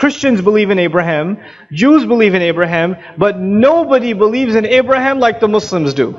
Christians believe in Abraham, Jews believe in Abraham, but nobody believes in Abraham like the Muslims do.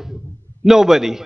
Nobody.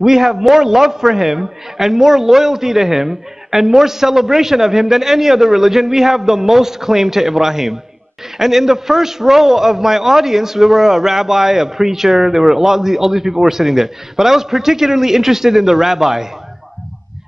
We have more love for him and more loyalty to him and more celebration of him than any other religion. We have the most claim to Ibrahim. And in the first row of my audience, there were a rabbi, a preacher, there were a lot of the, all these people were sitting there. But I was particularly interested in the rabbi.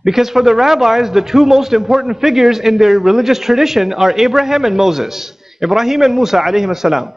Because for the rabbis, the two most important figures in their religious tradition are Abraham and Moses. Ibrahim and Musa alayhi salam.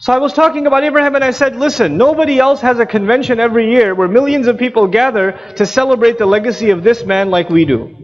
So I was talking about Abraham and I said, listen, nobody else has a convention every year where millions of people gather to celebrate the legacy of this man like we do.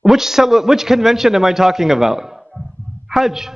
Which, which convention am I talking about? Hajj.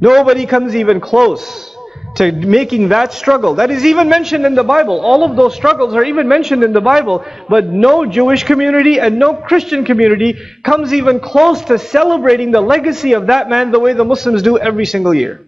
Nobody comes even close to making that struggle. That is even mentioned in the Bible. All of those struggles are even mentioned in the Bible. But no Jewish community and no Christian community comes even close to celebrating the legacy of that man the way the Muslims do every single year.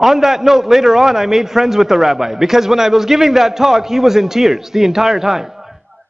On that note, later on, I made friends with the rabbi because when I was giving that talk, he was in tears the entire time.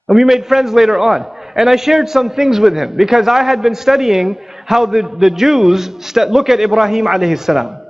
And we made friends later on. And I shared some things with him because I had been studying how the, the Jews look at Ibrahim alayhi salam.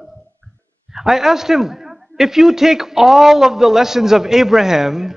I asked him, if you take all of the lessons of Abraham,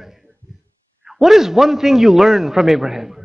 what is one thing you learn from Abraham?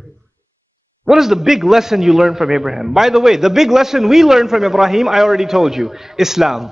What is the big lesson you learn from Abraham? By the way, the big lesson we learn from Ibrahim, I already told you, Islam.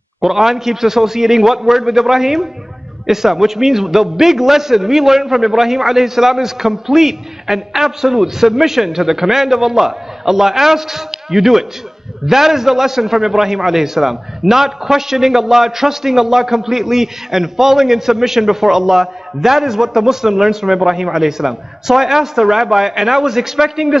Quran keeps associating what word with Ibrahim? Islam, which means the big lesson we learn from Ibrahim alayhi salam is complete and absolute submission to the command of Allah. Allah asks, you do it. That is the lesson from Ibrahim alayhi salam. Not questioning Allah, trusting Allah completely and falling in submission before Allah. That is what the Muslim learns from Ibrahim alayhi salam. So I asked the rabbi and I was expecting the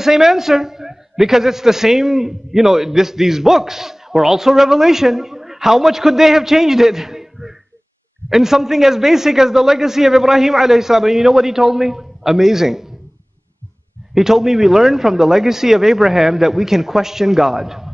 same answer. Because it's the same, you know, this, these books were also revelation. How much could they have changed it? And something as basic as the legacy of Ibrahim alayhi salam. And you know what he told me? Amazing. He told me we learn from the legacy of Abraham that we can question God.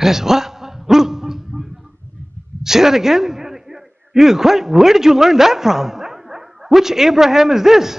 And I said, what? Say that again? You, where did you learn that from? Which Abraham is this?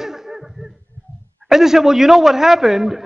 And they said, well, you know what happened?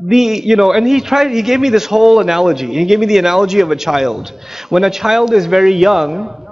The, you know, and he tried, he gave me this whole analogy. He gave me the analogy of a child. When a child is very young,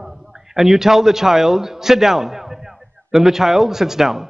and you tell the child, sit down. Then the child sits down.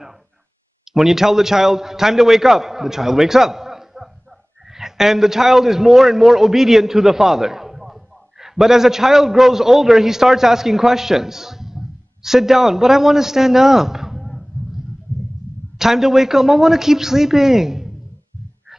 When you tell the child, time to wake up, the child wakes up. And the child is more and more obedient to the father. But as a child grows older, he starts asking questions. Sit down, but I want to stand up. Time to wake up, I want to keep sleeping.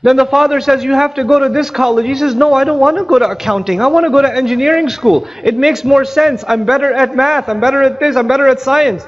Then the father says, You have to go to this college. He says, No, I don't want to go to accounting. I want to go to engineering school. It makes more sense. I'm better at math. I'm better at this. I'm better at science.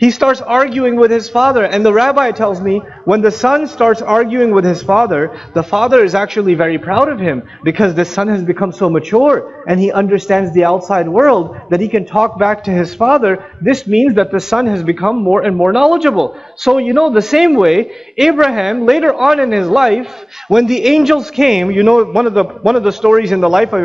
He starts arguing with his father. And the rabbi tells me when the son starts arguing with his father, the father is actually very proud of him because the son has become so mature and he understands the outside world that he can talk back to his father. This means that the son has become more and more knowledgeable. So, you know, the same way, Abraham, later on in his life, when the angels came, you know, one of the, one of the stories in the life of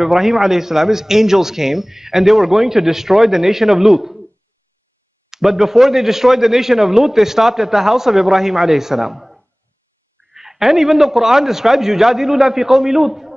Ibrahim alayhi salam is angels came and they were going to destroy the nation of Lut. But before they destroyed the nation of Lut, they stopped at the house of Ibrahim alayhi salam. And even the Quran describes يُجَادِلُونَ فِي قَوْمِ Lut.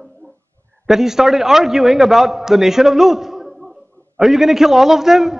That he started arguing about the nation of Lut. Are you going to kill all of them?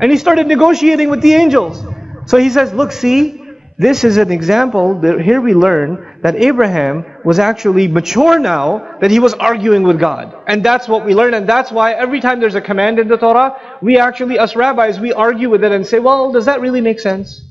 And he started negotiating with the angels. So he says, look, see, this is an example that here we learn that Abraham was actually mature now that he was arguing with God. And that's what we learn. And that's why every time there's a command in the Torah, we actually, us rabbis, we argue with it and say, well, does that really make sense?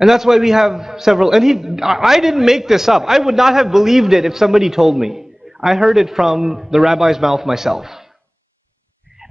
And that's why we have several. And he, I didn't make this up. I would not have believed it if somebody told me. I heard it from the rabbi's mouth myself.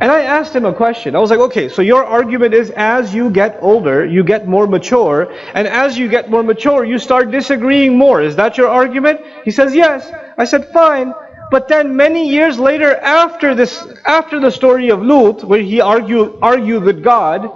And I asked him a question. I was like, okay, so your argument is as you get older, you get more mature, and as you get more mature, you start disagreeing more. Is that your argument? He says, yes. I said, fine. But then many years later, after this, after the story of Lut, where he argued, argued with God,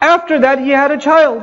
after that he had a child.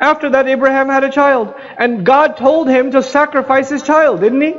After that, Abraham had a child. And God told him to sacrifice his child, didn't he?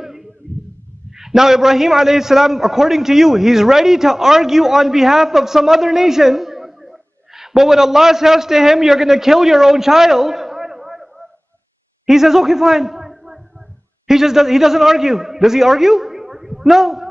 Now Ibrahim alayhi salam, according to you, he's ready to argue on behalf of some other nation. But when Allah says to him, you're going to kill your own child, he says, okay, fine. He just does, he doesn't argue. Does he argue? No.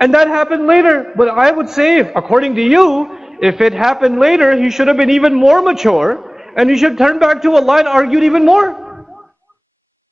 And that happened later. But I would say, according to you, if it happened later, he should have been even more mature and he should turn back to Allah and argued even more.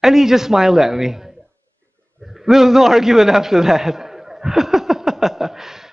And he just smiled at me. There was no argument after that.